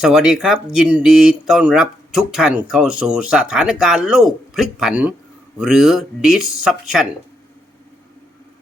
สวัสดีครับ ยินดีต้อนรับทุกท่านเข้าสู่สถานการณ์โลกพลิกผัน หรือ disruption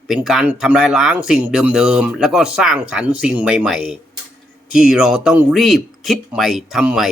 เป็นการทำลายล้างสิ่งเดิมๆ แล้วก็สร้างสรรค์สิ่งใหม่ๆ ที่เราต้องรีบคิดใหม่ทำใหม่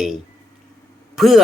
เพื่อ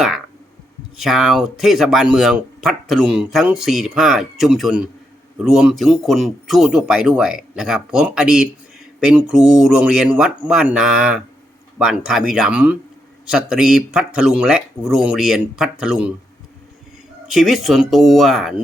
ชาวเทศบาลเมืองพัทลุงทั้ง 45 ชุมชน รวมถึงคนทั่วทั่วไปด้วยนะครับ ผมอดีตเป็นครูโรงเรียนวัดบ้านนา บ้านทามิรัมสตรีพัทลุงและโรงเรียนพัทลุง ชีวิตส่วนตัว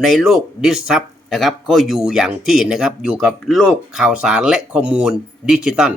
ในโลกดิสซับนะครับก็อยู่อย่างที่นะครับอยู่กับโลกข่าวสารและข้อมูลดิจิตัล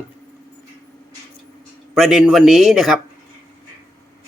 ประเด็นวันนี้นะครับ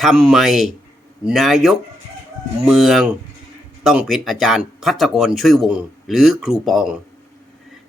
ทำไมนายกเมืองต้องเป็นอาจารย์พัฒกรช่วยวงหรือครูปอง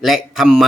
และทำไม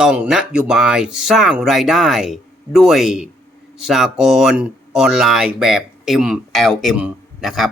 ต้องนโยบายสร้างรายได้ ด้วยสากลออนไลน์แบบ MLM นะครับ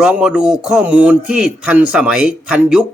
ลองมาดูข้อมูลที่ทันสมัยทันยุค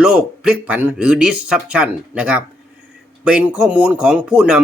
โลกพลิกผันหรือ disruption นะครับ เป็นข้อมูลของผู้น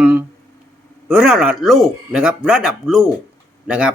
ำระดับโลกนะครับระดับโลกนะครับ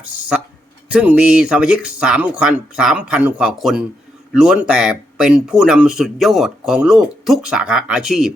ซึ่งมีสมาชิก3พัน3,000กว่าคน ล้วนแต่เป็นผู้นำสุดยอดของโลกทุกสาขาอาชีพ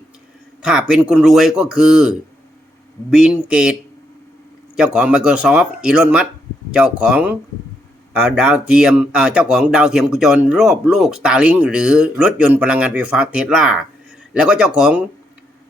ถ้าเป็นคนรวยก็คือบินเกต เจ้าของ Microsoft อีลอนมัสเจ้าของดาวเทียมเจ้าของดาวเทียมกุญจรรอบโลก Starlink หรือรถยนต์พลังงานไฟฟ้าเทสลาแล้วก็เจ้าของ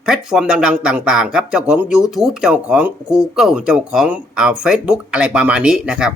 แพลตฟอร์มดัง ๆ ต่าง ๆ ครับ เจ้าของ YouTube เจ้าของ Google เจ้าของอ่า Facebook อะไรประมาณนี้นะครับ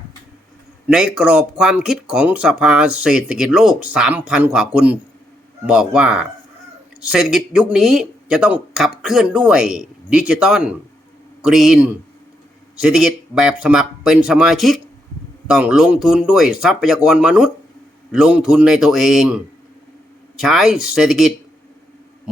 ในกรอบความคิดของสภาเศรษฐกิจโลก 3,000 กว่าคนบอกว่า เศรษฐกิจยุคนี้ จะต้องขับเคลื่อนด้วยดิจิตอลกรีนเศรษฐกิจแบบสมัครเป็นสมาชิก ต้องลงทุนด้วยทรัพยากรมนุษย์ ลงทุนในตัวเอง ใช้เศรษฐกิจ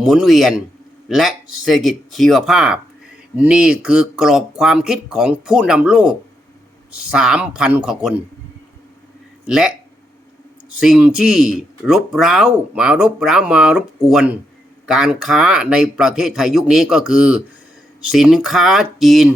หมุนเวียน และเศรษฐกิจชีวภาพ นี่คือกรอบความคิดของผู้นำโลก 3,000 กว่าคน และสิ่งที่รบเร้ามารบเร้ามารบกวน การค้าในประเทศไทยยุคนี้ก็คือ สินค้าจีน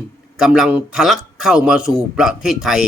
กำลังทะลักเข้ามาสู่ประเทศไทย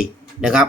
นะครับ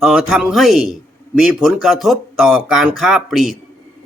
เอ่อทำให้มีผลกระทบต่อการค้าปลีก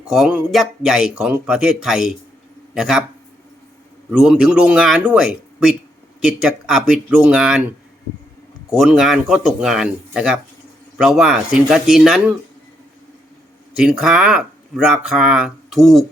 ของยักษ์ใหญ่ของประเทศไทยนะครับ รวมถึงโรงงานด้วยปิดกิจอาปิดโรงงานคนงานก็ตกงานนะครับ เพราะว่าสินค้าจีนนั้น สินค้าราคาถูก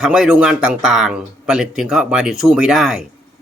ทำให้โรงงานต่างๆ ผลิตสินค้ามาดิสู้ไม่ได้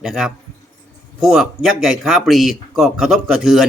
นะครับ พวกยักษ์ใหญ่ค้าปลีกก็กระทบกระเทือน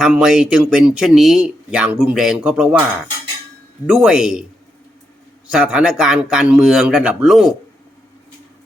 ทำไมจึงเป็นเช่นนี้อย่างรุนแรงก็เพราะว่าด้วยสถานการณ์การเมืองระดับโลก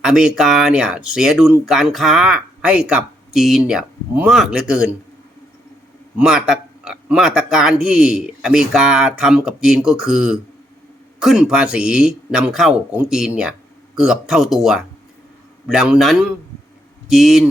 อเมริกาเนี่ยเสียดุลการค้าให้กับจีนเนี่ยมากเหลือเกิน มาตรมาตรการที่อเมริกาทำกับจีนก็คือ ขึ้นภาษีนำเข้าของจีนเนี่ยเกือบเท่าตัว ดังนั้นจีน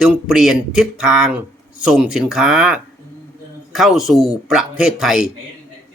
จึงเปลี่ยนทิศทางส่งสินค้าเข้าสู่ประเทศไทย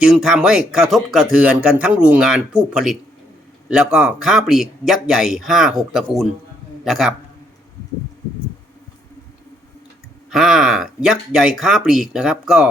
จึงทำให้กระทบกระเทือนกันทั้งโรงงานผู้ผลิต แล้วก็ค้าปลีกยักษ์ใหญ่ห้าหกตระกูลนะครับห้ายักษ์ใหญ่ค้าปลีกนะครับก็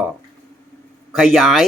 ขยาย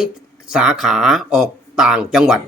สาขาออก ต่างจังหวัด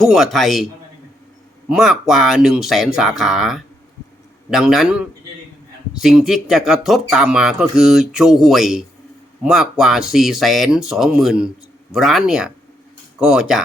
ทั่วไทยมากกว่าหนึ่งแสนสาขา ดังนั้นสิ่งที่จะกระทบตามมาก็คือโชห่วยมากกว่า 4 2 0 0 0 0 ร้านเนี่ย ก็จะ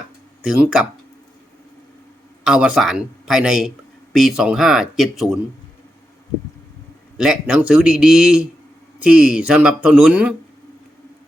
ถึงกับอวสานภายในปี 2570 และหนังสือดีๆ ที่สนับสนุน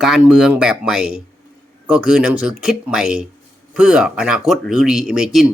การเมืองแบบใหม่ ก็คือหนังสือคิดใหม่ เพื่ออนาคตหรือ Reimagine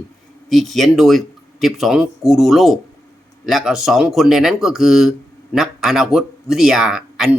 ที่เขียนโดย 12 กูรูโลก และก็สองคนในนั้นก็คือ นักอนาคตวิทยาอัน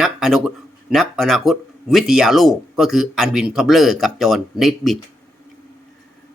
นักอนาคตนักอนาคตวิทยาโลกก็คืออันวินทอบเลอร์กับจอห์นเนตบิด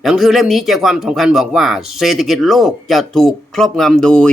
หนังสือเล่มนี้ใจความสำคัญบอกว่า เศรษฐกิจโลกจะถูกครอบงำโดย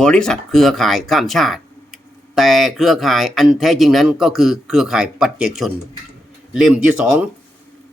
บริษัทเครือข่ายข้ามชาติ แต่เครือข่ายอันแท้จริงนั้นก็คือเครือข่ายปัจเจกชน เล่มที่สอง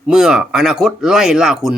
เมื่ออนาคตไล่ล่าคุณ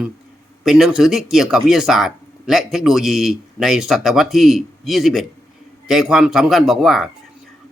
เป็นหนังสือที่เกี่ยวกับวิทยาศาสตร์ และเทคโนโลยีในศตวรรษที่ 21 ใจความสำคัญบอกว่า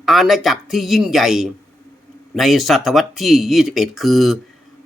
อาณาจักรที่ยิ่งใหญ่ในศตวรรษที่ 21 คือ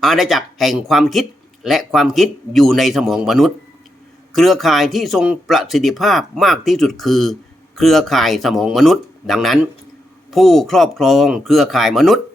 อาณาจักรแห่งความคิดและความคิดอยู่ในสมองมนุษย์ เครือข่ายที่ทรงประสิทธิภาพมากที่สุดคือ เครือข่ายสมองมนุษย์ ดังนั้น ผู้ครอบครองเครือข่ายมนุษย์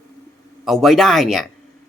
เอาไว้ได้เนี่ย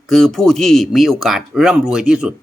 คือผู้ที่มีโอกาสร่ำรวยที่สุด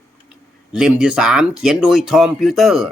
เล่มที่สามเขียนโดยทอมพิวเตอร์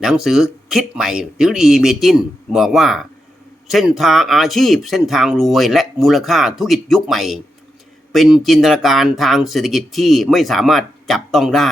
หนังสือคิดใหม่หรืออีเมจินบอกว่า เส้นทางอาชีพ เส้นทางรวยและมูลค่าธุรกิจยุคใหม่ เป็นจินตนาการทางเศรษฐกิจที่ไม่สามารถจับต้องได้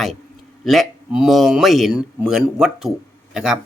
และมองไม่เห็นเหมือนวัตถุนะครับ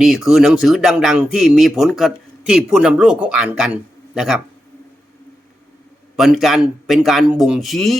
นี่คือหนังสือดัง ๆ ที่มีผลที่ผู้นำโลกเขาอ่านกันนะครับ เป็นการเป็นการบ่งชี้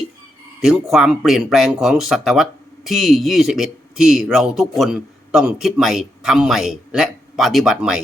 ถึงความเปลี่ยนแปลงของศตวรรษที่ 21 ที่เราทุกคนต้องคิดใหม่ทำใหม่ และปฏิบัติใหม่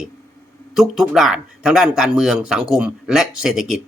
ทุกๆด้านทั้งด้านการเมืองสังคมและเศรษฐกิจ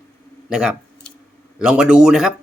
นะครับ ลองมาดูนะครับ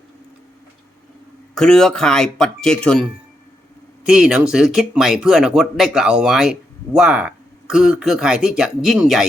เครือข่ายปัจเจกชน ที่หนังสือคิดใหม่เพื่ออนาคตได้กล่าวไว้ว่าคือเครือข่ายที่จะยิ่งใหญ่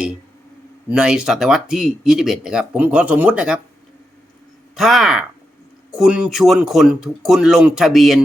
ในศตวรรษที่ 21 นะครับ ผมขอสมมุตินะครับ ถ้าคุณชวนคนคุณลงทะเบียน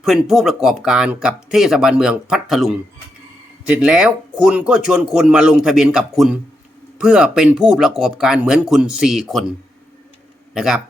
เพื่อนผู้ประกอบการกับเทศบาลเมืองพัทลุง เสร็จแล้วคุณก็ชวนคนมาลงทะเบียนกับคุณ เพื่อเป็นผู้ประกอบการเหมือนคุณสี่คนนะครับ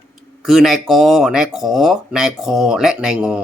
คือนายกนายขอนายคอและนายงอ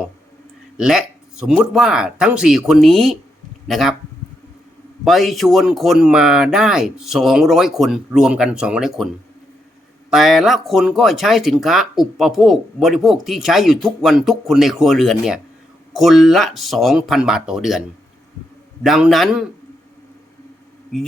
และสมมุติว่าทั้งสี่คนนี้นะครับ ไปชวนคนมาได้ 200 คนรวมกัน 200 คน แต่ละคนก็ใช้สินค้าอุปโภคบริโภคที่ใช้อยู่ทุกวันทุกคนในครัวเรือนเนี่ยคนละ 2,000 บาทต่อเดือน ดังนั้น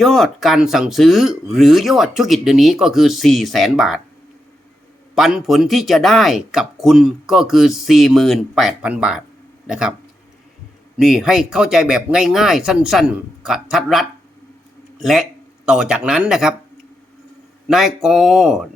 ยอดการสั่งซื้อหรือยอดธุรกิจเดือนนี้ก็คือ 4 0 0แสนบาท ปันผลที่จะได้กับคุณก็คือ 48,000 บาทนะครับ นี่ให้เข้าใจแบบง่ายๆ สั้นๆกระทัดรัด และต่อจากนั้นนะครับ นายก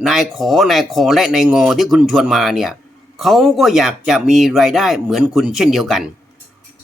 นายขอนายคอและนายงอที่คุณชวนมาเนี่ยเขาก็อยากจะมีรายได้เหมือนคุณเช่นเดียวกัน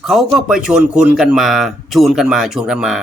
เขาก็ไปชวนคุณกันมาชวนกันมาชวนกันมา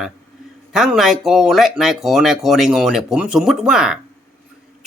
ทั้งนายกและนายขอนายคอนายงอเนี่ยผมสมมุติว่า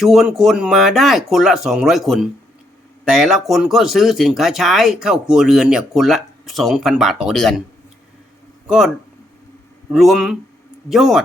ชวนคนมาได้คนละ 200 คน แต่ละคนก็ซื้อสินค้าใช้เข้าครัวเรือนเนี่ยคนละ 2,000 บาทต่อเดือน ก็รวมยอด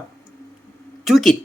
ธุรกิจ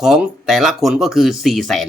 ของแต่ละคนก็คือ4 0 0แสน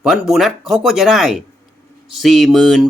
เพราะนั้นโบนัสเขาก็จะได้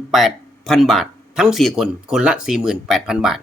48,000 บาท ทั้ง 4 คน คนละ 48,000 บาท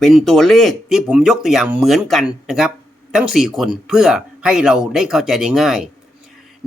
เป็นตัวเลขที่ผมยกตัวอย่างเหมือนกันนะครับ ทั้ง 4 คนเพื่อให้เราได้เข้าใจได้ง่าย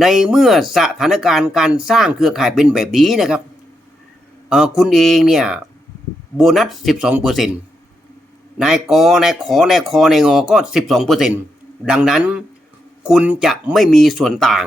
ในเมื่อสถานการณ์การสร้างเครือข่ายเป็นแบบนี้นะครับคุณเองเนี่ยโบนัส 12เปอร์เซ็นต์นายกนายขอนายคอนายงอก็ 12เปอร์เซ็นต์ดังนั้น คุณจะไม่มีส่วนต่าง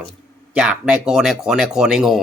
จากนายกนายขอนายคอนายง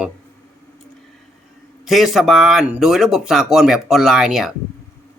เทศบาลโดยระบบสากลแบบออนไลน์เนี่ย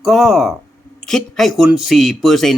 ก็คิดให้คุณ 4เปอร์เซ็น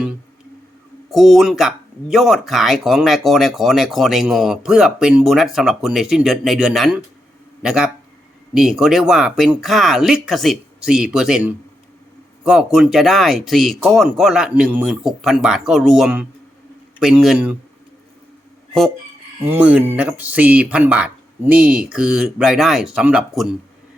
คูณกับยอดขายของนายกนายขอนายคอนายงอ เพื่อเป็นโบนัสสำหรับคุณในสิ้นเดือนในเดือนนั้นนะครับ นี่ก็เรียกว่าเป็นค่าลิขสิทธิ์ 4เปอร์เซ็นก็คุณจะได้ 4 ก้อนก้อนละ 16,000 บาทก็รวมเป็นเงิน 60,000นะครับ4,000 บาท นี่คือรายได้สำหรับคุณ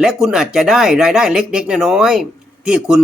และคุณอาจจะได้รายได้เล็กๆน้อยๆที่คุณ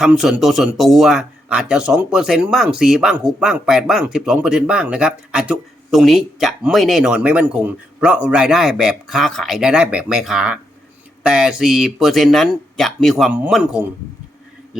ทำส่วนตัวส่วนตัว อาจจะ 2%บ้าง 4 บ้าง 6 บ้าง 8 บ้าง 12%บ้างนะครับอาจจะตรงนี้จะไม่แน่นอนไม่มั่นคง เพราะรายได้แบบค้าขายรายได้แบบแม่ค้า แต่ 4%นั้นจะมีความมั่นคง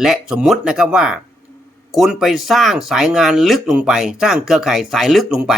และสมมุตินะครับว่า คุณไปสร้างสายงานลึกลงไป สร้างเครือข่ายสายลึกลงไป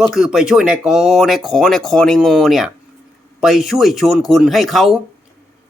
ก็คือไปช่วยในายกในายขอในายคอในายงอเนี่ยไปช่วยชวนคุณให้เขา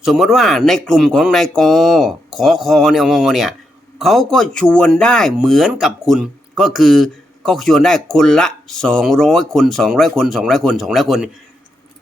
สมมติว่าในกลุ่มของนายกขอคอเนี่ยงอเนี่ยเขาก็ชวนได้เหมือนกับคุณ ก็คือก็ชวนได้คนละ 200 คน 200 คน 200 คน 200 คน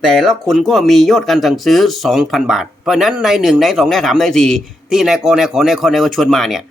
แต่ละคนก็มียอดการสั่งซื้อ 2,000 บาท เพราะนั้นใน1ใน2ใน3ใน4ที่นายกนายขอนายคอนายกชวนมาเนี่ย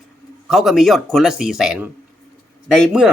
เขาก็มียอดคนละ4 0 0แสนในเมื่อ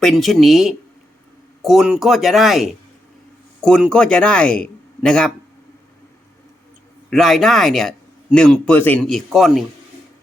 เป็นเช่นนี้ คุณก็จะได้ คุณก็จะได้นะครับ รายได้เนี่ยหนึ่งเปอร์เซ็นอีกก้อนหนึ่ง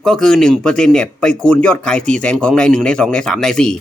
ก็คือหนึ่งเปอร์เซ็นเนี่ยไปคูณยอดขายสี่แสนของในหนึ่งในสองในสามในสี่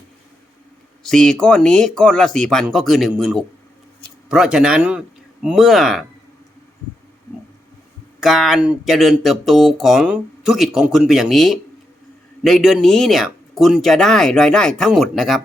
สี่ก้อนนี้ก้อนละสี่พันก็คือหนึ่งหมื่นหกเพราะฉะนั้นเมื่อการเจริญเติบโตของธุรกิจของคุณเป็นอย่างนี้ ในเดือนนี้เนี่ยคุณจะได้รายได้ทั้งหมดนะครับ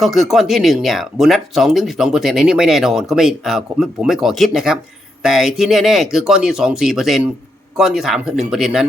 ก็คือก้อนที่หนึ่งเนี่ยโบนัสสองถึงสิบสองเปอร์เซ็นต์ในนี้ไม่แน่นอนก็ไม่อ่อผมผมไม่ขอคิดนะครับ แต่ที่แน่ๆคือก้อนที่สองสี่เปอร์เซ็นต์ก้อนที่สามคือหนึ่งเปอร์เซ็นต์นั้น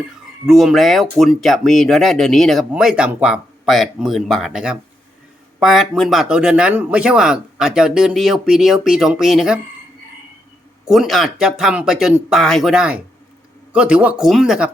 รวมแล้วคุณจะมีรายได้เดือนนี้นะครับไม่ต่ำกว่าแปดหมื่นบาทนะครับแปดหมื่นบาทต่อเดือนนั้น ไม่ใช่ว่าอาจจะเดือนเดียวปีเดียวปีสองปีนะครับ คุณอาจจะทำไปจนตายก็ได้ ก็ถือว่าคุ้มนะครับ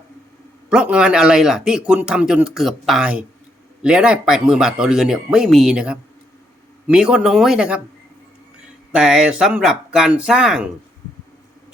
เพราะงานอะไรล่ะ ที่คุณทำจนเกือบตาย แล้วได้แปดหมื่นบาทต่อเดือนเนี่ยไม่มีนะครับ มีก็น้อยนะครับ แต่สำหรับการสร้าง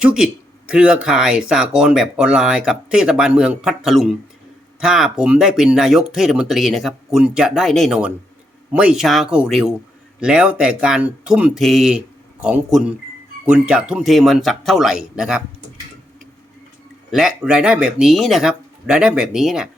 ธุรกิจเครือข่ายสากลแบบออนไลน์กับเทศบาลเมืองพัทลุง ถ้าผมได้เป็นนายกเทศมนตรีนะครับ คุณจะได้แน่นอน ไม่ช้าก็เร็ว แล้วแต่การทุ่มเทของคุณ คุณจะทุ่มเทมันสักเท่าไหร่นะครับ และรายได้แบบนี้นะครับ รายได้แบบนี้เนี่ย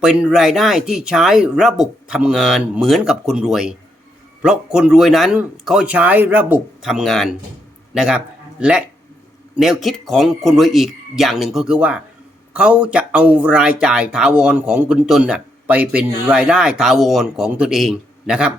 เป็นรายได้ที่ใช้ระบบทำงานเหมือนกับคนรวย เพราะคนรวยนั้นเขาใช้ระบบทำงานนะครับ และแนวคิดของคนรวยอีกอย่างหนึ่งก็คือว่า เขาจะเอารายจ่ายถาวรของคนจนน่ะไปเป็นรายได้ถาวรของตนเองนะครับ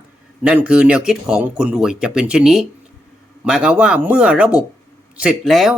นั่นคือแนวคิดของคนรวยจะเป็นเช่นนี้ หมายความว่าเมื่อระบบเสร็จแล้ว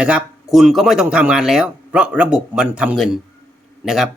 นะครับ คุณก็ไม่ต้องทำงานแล้ว เพราะระบบมันทำเงินนะครับ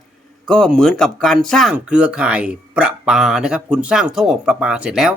ก็เหมือนกับการสร้างเครือข่ายประปานะครับ คุณสร้างท่อประปาเสร็จแล้ว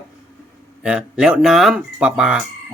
นะแล้วน้ำประปา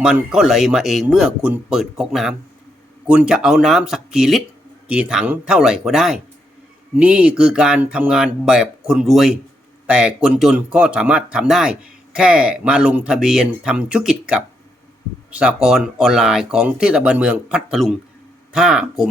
มันก็ไหลมาเองเมื่อคุณเปิดก๊อกน้ำคุณจะเอาน้ำสักกี่ลิตร กี่ถังเท่าไหร่ก็ได้ นี่คือการทำงานแบบคนรวย แต่คนจนก็สามารถทำได้ แค่มาลงทะเบียนทำธุรกิจกับสากลออนไลน์ของเทศบาลเมืองพัทลุง ถ้าผม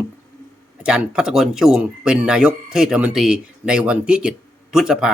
อาจารย์พัฒกรชูงเป็นนายกเทศมนตรีในวันที่ 7 พฤษภา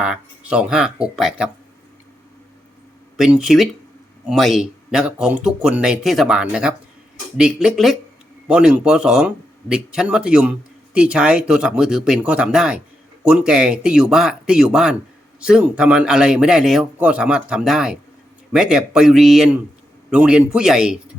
2568 ครับ เป็นชีวิตใหม่นะครับของทุกคนในเทศบาลนะครับ เด็กเล็กๆป .1 ป .2 เด็กชั้นมัธยมที่ใช้โทรศัพท์มือถือเป็นก็ทำได้คนแก่ที่อยู่บ้านที่อยู่บ้าน ซึ่งทำงานอะไรไม่ได้แล้วก็สามารถทำได้ แม้แต่ไปเรียนโรงเรียนผู้ใหญ่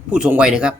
ผู้สูงวัยนะครับ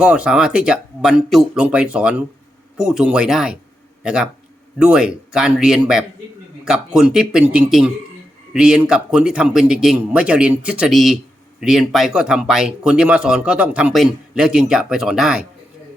ก็สามารถที่จะบรรจุลงไปสอน ผู้สูงวัยได้นะครับ ด้วยการเรียนแบบกับคนที่เป็นจริง ๆ เรียนกับคนที่ทำเป็นจริง ๆ ไม่ใช่เรียนทฤษฎี เรียนไปก็ทำไป คนที่มาสอนก็ต้องทำเป็น แล้วจึงจะไปสอนได้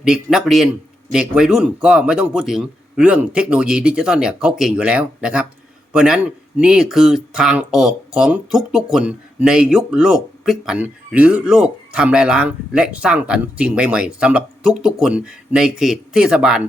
เด็กนักเรียนเด็กวัยรุ่นก็ไม่ต้องพูดถึงเรื่องเทคโนโลยีดิจิตอลเนี่ยเขาเก่งอยู่แล้วนะครับ เพราะฉะนั้นนี่คือทางออกของทุกๆคนในยุคโลก พลิกผัน หรือโลกทำลายล้าง และสร้างสรรค์สิ่งใหม่ๆสำหรับทุกๆคนในเขตเทศบาล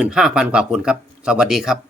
35,000 กว่าคนครับ สวัสดีครับ